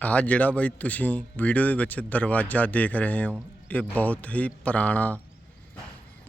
ਆਹ ਜਿਹੜਾ ਬਾਈ ਤੁਸੀਂ ਵੀਡੀਓ ਦੇ ਵਿੱਚ ਦਰਵਾਜ਼ਾ ਦੇਖ ਰਹੇ ਹੋ, ਇਹ ਬਹੁਤ ਹੀ ਪੁਰਾਣਾ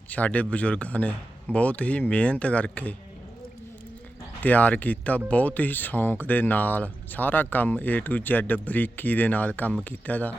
ਸਾਡੇ ਬਜ਼ੁਰਗਾਂ ਨੇ ਬਹੁਤ ਹੀ ਮਿਹਨਤ ਕਰਕੇ ਤਿਆਰ ਕੀਤਾ, ਬਹੁਤ ਹੀ ਸ਼ੌਂਕ ਦੇ ਨਾਲ, ਸਾਰਾ ਕੰਮ A to Z ਬਰੀਕੀ ਦੇ ਨਾਲ ਕੰਮ ਕੀਤਾ ਇਹਦਾ।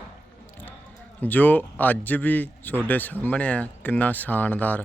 ਜੋ ਅੱਜ ਵੀ ਤੁਹਾਡੇ ਸਾਹਮਣੇ ਆ, ਕਿੰਨਾ ਸ਼ਾਨਦਾਰ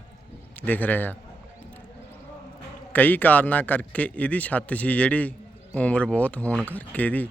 ਦਿਖ ਰਿਹਾ ਕਈ ਕਾਰਨਾਂ ਕਰਕੇ ਇਹਦੀ ਛੱਤ ਸੀ ਜਿਹੜੀ ਉਮਰ ਬਹੁਤ ਹੋਣ ਕਰਕੇ ਇਹਦੀ।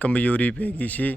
ਕਮਜ਼ੋਰੀ ਪੈ ਗਈ ਸੀ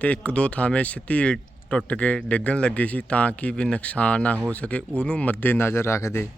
ਤੇ ਇੱਕ ਦੋ ਥਾਵੇਂ ਸਿੱਧੀ ਟੁੱਟ ਕੇ ਡਿੱਗਣ ਲੱਗੀ ਸੀ ਤਾਂ ਕਿ ਵੀ ਨੁਕਸਾਨ ਨਾ ਹੋ ਸਕੇ, ਉਹਨੂੰ ਮੱਦੇ ਨਜ਼ਰ ਰੱਖਦੇ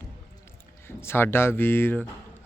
ਸਾਡਾ ਵੀਰ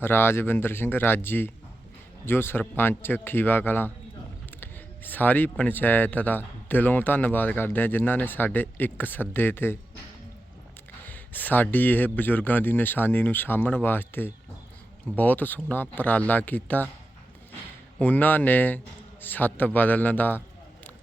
ਰਾਜਵਿੰਦਰ ਸਿੰਘ ਰਾਜੀ, ਜੋ ਸਰਪੰਚ ਖੀਵਾ ਕਲਾਂ, ਸਾਰੀ ਪੰਚਾਇਤ ਦਾ ਦਿਲੋਂ ਧੰਨਵਾਦ ਕਰਦੇ ਹਾਂ ਜਿਨ੍ਹਾਂ ਨੇ ਸਾਡੇ ਇੱਕ ਸੱਦੇ ਤੇ ਸਾਡੀ ਇਹ ਬਜ਼ੁਰਗਾਂ ਦੀ ਨਿਸ਼ਾਨੀ ਨੂੰ ਸਾਂਭਣ ਵਾਸਤੇ ਬਹੁਤ ਸੋਹਣਾ ਉਪਰਾਲਾ ਕੀਤਾ। ਉਹਨਾਂ ਨੇ ਛੱਤ ਬਦਲਣ ਦਾ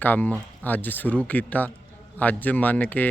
ਕੰਮ ਅੱਜ ਸ਼ੁਰੂ ਕੀਤਾ। ਅੱਜ ਮੰਨ ਕੇ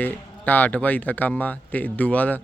ਢਾਟ ਭਾਈ ਦਾ ਕੰਮ ਆ ਤੇ ਇਦੋਂ ਬਾਅਦ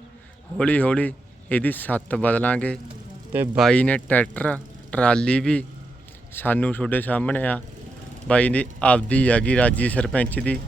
ਹੌਲੀ ਹੌਲੀ ਇਹਦੀ ਛੱਤ ਬਦਲਾਂਗੇ ਅਤੇ ਬਾਈ ਨੇ ਟਰੈਕਟਰ, ਟਰਾਲੀ ਵੀ ਸਾਨੂੰ ਤੁਹਾਡੇ ਸਾਹਮਣੇ ਆ। ਬਾਈ ਦੀ ਆਪਦੀ ਹੈਗੀ ਰਾਜੀ ਸਰਪੰਚ ਦੀ।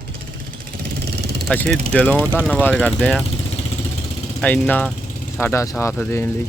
ਅਸੀਂ ਦਿਲੋਂ ਧੰਨਵਾਦ ਕਰਦੇ ਆ ਇੰਨਾ ਸਾਡਾ ਸਾਥ ਦੇਣ ਲਈ।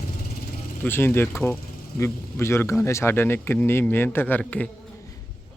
ਤੁਸੀਂ ਦੇਖੋ ਵੀ ਬਜ਼ੁਰਗਾਂ ਨੇ ਸਾਡੇ ਨੇ ਕਿੰਨੀ ਮਿਹਨਤ ਕਰਕੇ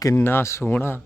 ਕਿੰਨਾ ਸੋਹਣਾ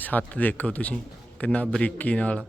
ਛੱਤ ਦੇਖੋ ਤੁਸੀਂ, ਕਿੰਨਾ ਬਰੀਕੀ ਨਾਲ,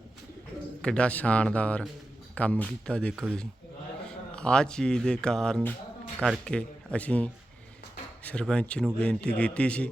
ਕਿੱਡਾ ਸ਼ਾਨਦਾਰ ਕੰਮ ਕੀਤਾ ਦੇਖੋ ਤੁਸੀਂ। ਆਹ ਚੀਜ਼ ਦੇ ਕਾਰਨ ਕਰਕੇ ਅਸੀਂ ਸਰਪੰਚ ਨੂੰ ਬੇਨਤੀ ਕੀਤੀ ਸੀ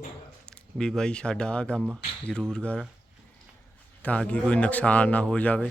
ਵੀ ਬਾਈ ਸਾਡਾ ਆਹ ਕੰਮ ਜ਼ਰੂਰ ਕਰ, ਤਾਂ ਕਿ ਕੋਈ ਨੁਕਸਾਨ ਨਾ ਹੋ ਜਾਵੇ।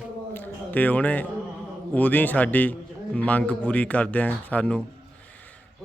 ਤੇ ਉਹਨੇ ਉਹਦੀ ਸਾਡੀ ਮੰਗ ਪੂਰੀ ਕਰਦਿਆਂ ਸਾਨੂੰ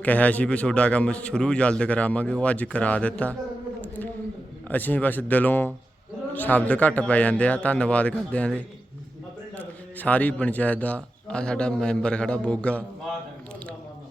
ਕਿਹਾ ਸੀ ਵੀ ਤੁਹਾਡਾ ਕੰਮ ਸ਼ੁਰੂ ਜਲਦ ਕਰਾਵਾਂਗੇ, ਉਹ ਅੱਜ ਕਰਾ ਦਿੱਤਾ। ਅਸੀਂ ਬਸ ਦਿਲੋਂ ਸ਼ਬਦ ਘੱਟ ਪੈ ਜਾਂਦੇ ਆ, ਧੰਨਵਾਦ ਕਰਦੇ ਆਂ ਦੇ ਸਾਰੀ ਪੰਚਾਇਤ ਦਾ, ਆ ਸਾਡਾ ਮੈਂਬਰ ਖੜਾ ਬੋਗਾ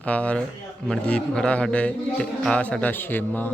ਔਰ ਮਨਦੀਪ ਖੜਾ ਸਾਡੇ, ਤੇ ਆ ਸਾਡਾ ਛੇਮਾ,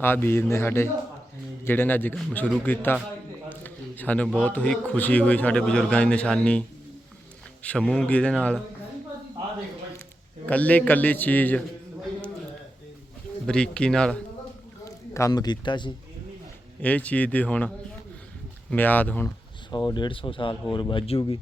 ਆ ਵੀਰ ਨੇ ਸਾਡੇ, ਜਿਹੜੇ ਨੇ ਅੱਜ ਕੰਮ ਸ਼ੁਰੂ ਕੀਤਾ। ਸਾਨੂੰ ਬਹੁਤ ਹੀ ਖੁਸ਼ੀ ਹੋਈ ਸਾਡੇ ਬਜ਼ੁਰਗਾਂ ਦੀ ਨਿਸ਼ਾਨੀ। ਸ਼ਮੂਗੀ ਇਹਦੇ ਨਾਲ ਕੱਲੇ ਕੱਲੇ ਚੀਜ਼ ਬਰੀਕੀ ਨਾਲ ਕੰਮ ਕੀਤਾ ਸੀ। ਇਹ ਚੀਜ਼ ਦੀ ਹੁਣ ਮਿਆਦ ਹੁਣ 100 150 ਸਾਲ ਹੋਰ ਵੱਧ ਜੂਗੀ।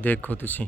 ਦੇਖੋ ਤੁਸੀਂ।